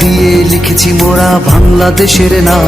দিয়ে লিখেছি মোরা বাংলাদেশের না।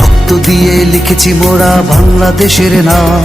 রক্ত দিয়ে লিখেছি মোরা বাংলাদেশের না।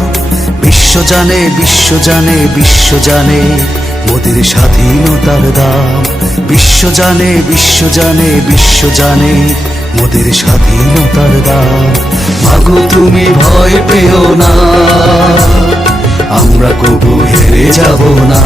বিশ্ব জানে বিশ্ব জানে বিশ্ব জানে মোদের স্বাধীনতার দাম। বিশ্ব জানে বিশ্ব জানে বিশ্ব জানে মোদের স্বাধীনতার দাম। মাগো, তুমি ভয় পেও না। আমরা কবু হেরে যাব না।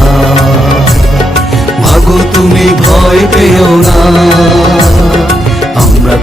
মাগো, তুমি ভয় পেও না।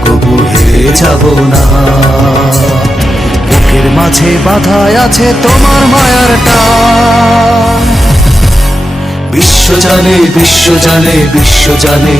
কবু হেরে যাব না। বুকের মাঝে বাধায় আছে তোমার মায়ার বিশ্ব জানে বিশ্ব জানে বিশ্ব জানে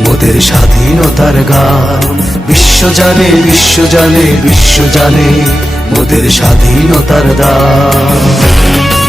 মোদের স্বাধীনতার গান। বিশ্ব জানে বিশ্ব জানে বিশ্ব জানে মোদের স্বাধীনতার দান।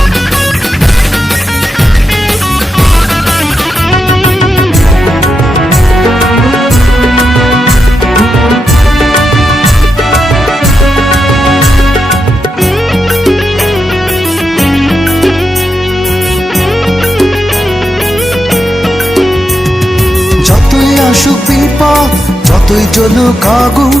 আসুক বিপদ যতই জ্বলুক আগুন,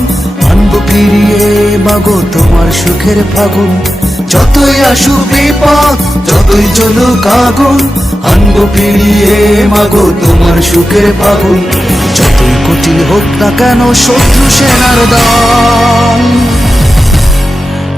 আনব ফিরিয়ে মাগো তোমার সুখের ফাগুন। যতই বিপদ, যতই জ্বলুক আগুন, আনব ফিরিয়ে মাগো তোমার সুখের ফাগুন। যতই কঠিন হোক না কেন শত্রু সেনার দান।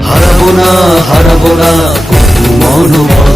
হারাবো না হারাবো না কবু মনোবল।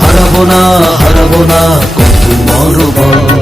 হারাবো না হারাবো না কবু মনোবল।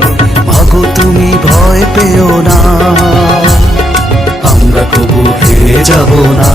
মাগো তুমি ভয় পেও না। আমরা কবু হেরে যাব না।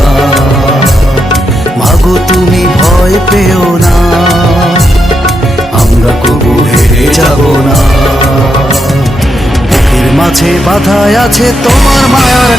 মাগো, তুমি ভয় পেও না। আমরা কবু হেরে যাব না। মাঝে বাধায় আছে তোমার মায়ার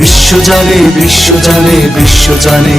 বিশ্ব জানে বিশ্ব জানে বিশ্ব জানে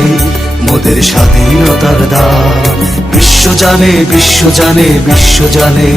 মোদের স্বাধীনতার দাম বিশ্ব জানে বিশ্ব জানে বিশ্ব জানে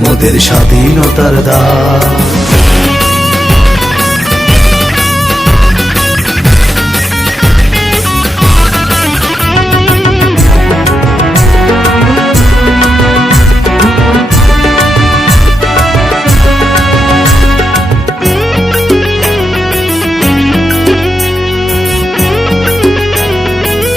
মোদের স্বাধীনতার দাম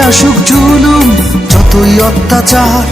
আসুক জুলুম, যতই অত্যাচার,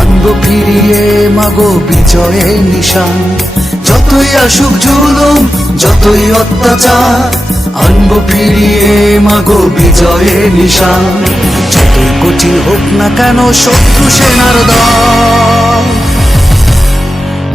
আনব ফিরিয়ে, মাগো বিজয়ের নিশান। যতই আসুক জুলুম, যতই অত্যাচার, আনব ফিরিয়ে, মাগো বিজয়ের নিশান। যতই কঠিন হোক না কেন, শত্রু সেনার দল।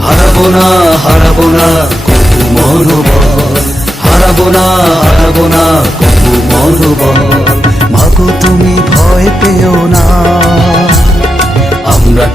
হারাবো না হারাবো না কবু মনোবল। হারাবো না হারাবো না কবু মনোবল।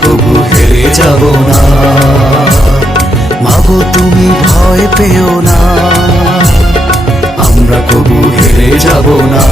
কবু হেরে যাব না। মাগো, তুমি ভয় পেও না। আমরা কবু হেরে যাব না।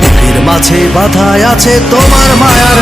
বুকের মাঝে বাধায় আছে তোমার মায়ার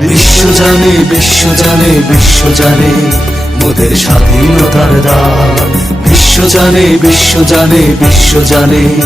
বিশ্ব জানে বিশ্ব জানে বিশ্ব জানে মোদের স্বাধীনতার দান। বিশ্ব জানে বিশ্ব জানে বিশ্ব জানে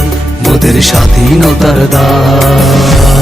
মোদের স্বাধীনতার দান।